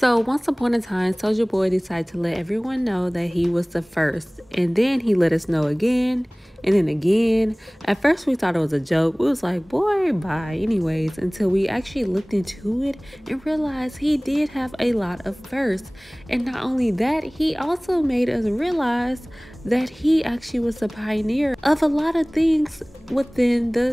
So once upon a time, Soulja Boy decided to let everyone know that he was the first. And then he let us know again and then again. At first we thought it was a joke. We was like, boy, bye anyways, until we actually looked into it and realized he did have a lot of firsts. And not only that, he also made us realize that he actually was a pioneer of a lot of things within the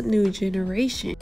new generation.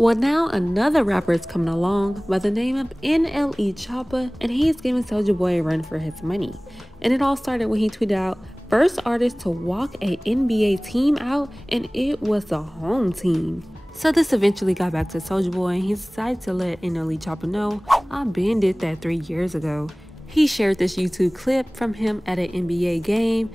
Well, now another rapper is coming along by the name of NLE Choppa, and he is giving Soulja Boy a run for his money. And it all started when he tweeted out, first artist to walk a NBA team out, and it was the home team. So this eventually got back to Soulja Boy, and he decided to let NLE Choppa know, I been did that three years ago. He shared this YouTube clip from him at an NBA game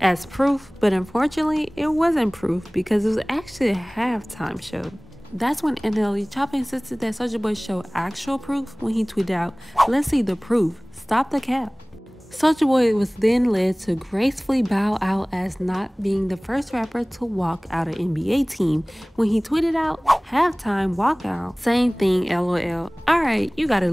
as proof, but unfortunately, it wasn't proof because it was actually a halftime show. That's when NLE Choppa insisted that Soulja Boy show actual proof when he tweeted out, let's see the proof, stop the cap. Soulja Boy was then led to gracefully bow out as not being the first rapper to walk out of an NBA team when he tweeted out, halftime walkout. Same thing, lol. Alright, you got it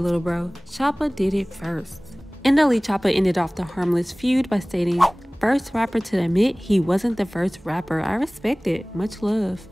little bro. Choppa did it first. NLE Choppa ended off the harmless feud by stating, first rapper to admit he wasn't the first rapper. I respect it. Much love.